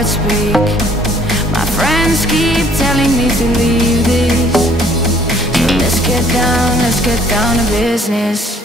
My friends keep telling me to leave this. So let's get down, let's get down to business.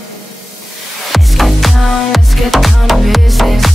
Let's get down, let's get down to business.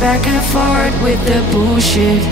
Back and forth with the bullshit.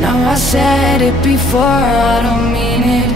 Know I said it before, I don't mean it.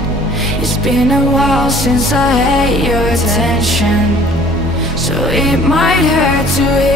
It's been a while since I had your attention. So it might hurt to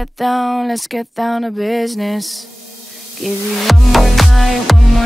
get down, let's get down to business. Give you one more night, one more